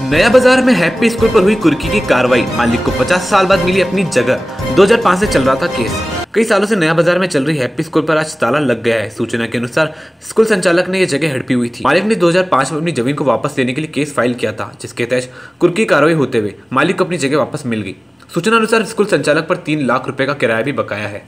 नया बाज़ार में हैप्पी स्कूल पर हुई कुर्की की कार्रवाई। मालिक को 50 साल बाद मिली अपनी जगह। 2005 से चल रहा था केस। कई सालों से नया बाज़ार में चल रही हैप्पी स्कूल पर आज ताला लग गया है। सूचना के अनुसार स्कूल संचालक ने यह जगह हड़पी हुई थी। मालिक ने 2005 में अपनी ज़मीन को वापस लेने के लिए केस फ़ाइल किया था जिसके तहत कुर्की कार्रवाई होते हुए मालिक को अपनी जगह वापस मिल गई। सूचना अनुसार स्कूल संचालक पर तीन लाख रुपए का किराया भी बकाया है।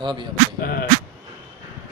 हाँ भैया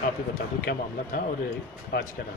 आप ही बता दो क्या मामला था और आज क्या रहा?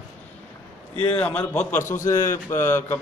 ये हमारे बहुत वर्षों से कब,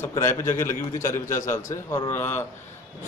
सब किराए पे जगह लगी हुई थी चालीस पचास साल से और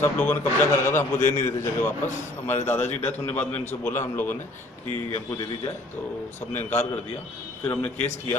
सब लोगों ने कब्जा कर रखा था हमको दे नहीं देते जगह वापस। हमारे दादाजी डेथ होने बाद में इनसे बोला हम लोगों ने कि हमको दे दी जाए तो सबने इनकार कर दिया। फिर हमने केस किया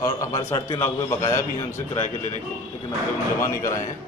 और हमारे साढ़े तीन लाख रुपये बकाया भी है उनसे किराए के लेने के लेकिन उन्होंने जमा नहीं कराए हैं।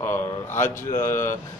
और आज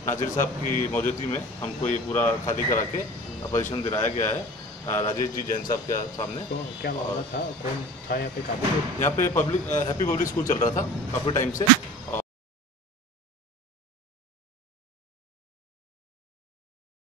नाजिर साहब की मौजूदगी में हमको ये पूरा खाली करा के पोजीशन दिलाया गया है। राजेश जी जैन साहब के सामने। तो क्या मामला था? कौन था यहाँ पे? काफ़ी यहाँ पे पब्लिक हैप्पी पब्लिक स्कूल चल रहा था काफ़ी टाइम से।